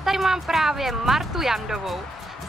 tady mám právě Martu Jandovou.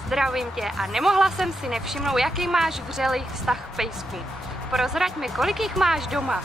Zdravím tě a nemohla jsem si nevšimnout, jaký máš vřelý vztah k pejskům. Prozrať mi, kolik jich máš doma?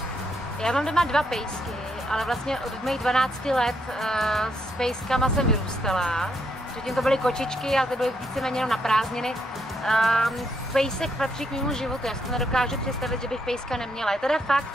Já mám doma dva pejsky, ale vlastně od mých 12 let uh, s pejskama jsem vyrůstala. Předtím to byly kočičky, ale ty byly víceméně jenom na prázdniny. Um, pejsek patří k mému životu, já si to nedokážu představit, že bych pejska neměla. Je teda fakt,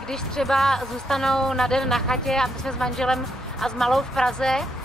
když třeba zůstanou na den na chatě a my jsme s manželem a s malou v Praze a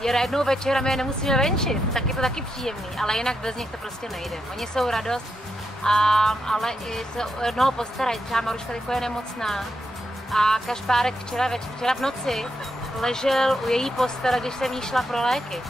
je jednou večer a my je nemusíme venčit, tak je to taky příjemný, ale jinak bez nich to prostě nejde. Oni jsou radost, a, ale i se o jednoho postarají. Třeba Maruška je nemocná a Kašpárek včera, več, včera v noci ležel u její postele, když jsem jí šla pro léky.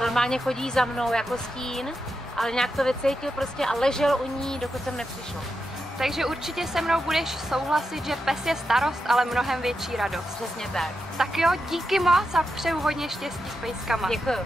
Normálně chodí za mnou jako stín, ale nějak to vycítil prostě a ležel u ní, dokud jsem nepřišla. Takže určitě se mnou budeš souhlasit, že pes je starost, ale mnohem větší radost. Přesně tak. Tak jo, díky moc a přeju hodně štěstí s pejskama. Děkuji.